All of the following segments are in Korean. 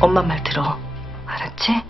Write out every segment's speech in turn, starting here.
엄마 말 들어. 알았지?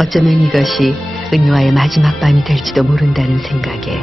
어쩌면 이것이 은유와의 마지막 밤이 될지도 모른다는 생각에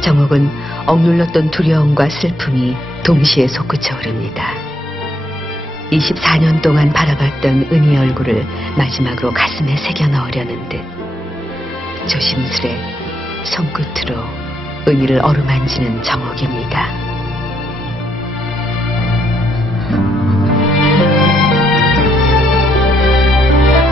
정옥은 억눌렀던 두려움과 슬픔이 동시에 솟구쳐 오릅니다. 24년 동안 바라봤던 은희의 얼굴을 마지막으로 가슴에 새겨 넣으려는 듯 조심스레 손끝으로 은희를 어루만지는 정옥입니다.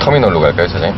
터미널로 갈까요, 사장님?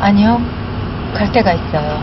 아니요. 갈 데가 있어요.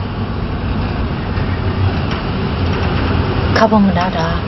가보면 알아.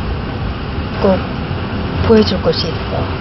꼭 보여줄 곳이 있어.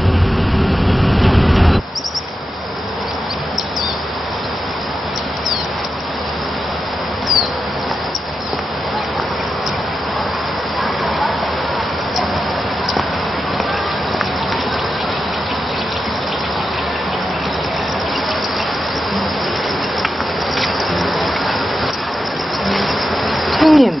형님,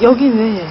여기 왜?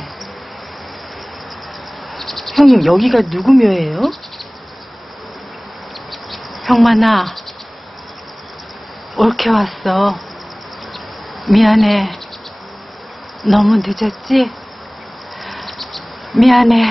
형님, 여기가 누구 묘예요? 형만아, 옳게 왔어. 미안해. 너무 늦었지? 미안해.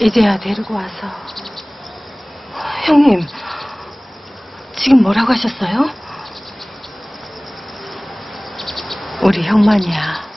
이제야 데리고 와서. 형님, 지금 뭐라고 하셨어요? 우리 형만이야.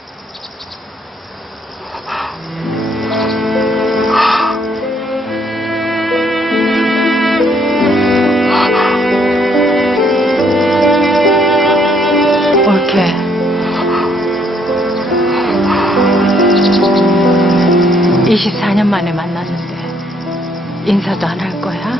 (24년) 만에 만났는데 인사도 안 할 거야?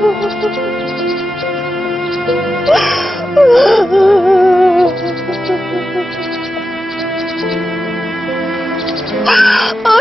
哎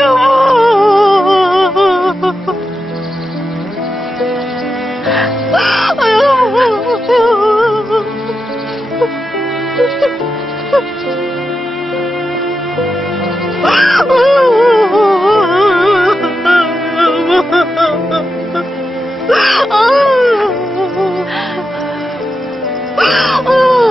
呀！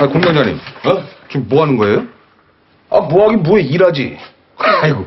아, 공장장님. 어? 지금 뭐 하는 거예요? 아, 뭐 하긴 뭐해, 일하지. 아이고.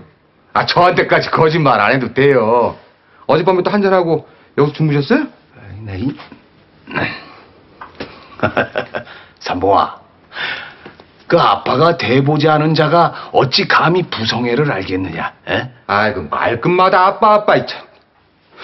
아, 저한테까지 거짓말 안 해도 돼요. 어젯밤에 또 한잔하고 여기서 주무셨어요? 아이, 나 이... 삼봉아, 그 아빠가 대보지 않은 자가 어찌 감히 부성애를 알겠느냐? 에? 아이고, 말끝마다 아빠, 아빠, 이 참.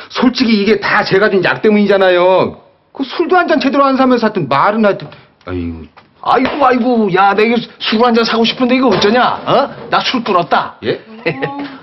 솔직히 이게 다 제가 준 약 때문이잖아요. 그 술도 한 잔 제대로 안 사면서 하여튼 말은 하여튼. 아이고. 아이고, 아이고, 야, 내가 술 한 잔 사고 싶은데 이거 어쩌냐? 어? 나 술 끊었다. 예?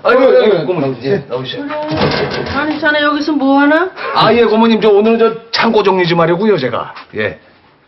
아이고, 아이고, 고모님, 예, 나오시죠. 아니 자네 여기서 뭐 하나? 아, 예, 고모님, 저 오늘은 저 창고 정리 좀 하려고요, 제가. 예.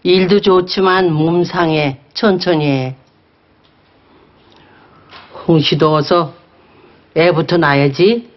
일도 좋지만 몸 상해 천천히 해. 홍시도 어서 애부터 낳아야지.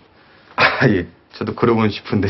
아, 예. 저도 그러고 싶은데.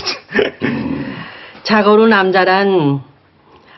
자고로 남자란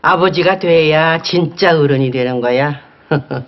아버지가 돼야 진짜 어른이 되는 거야.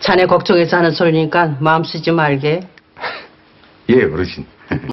자네 걱정해서 하는 소리니까 마음 쓰지 말게. 예, 어르신.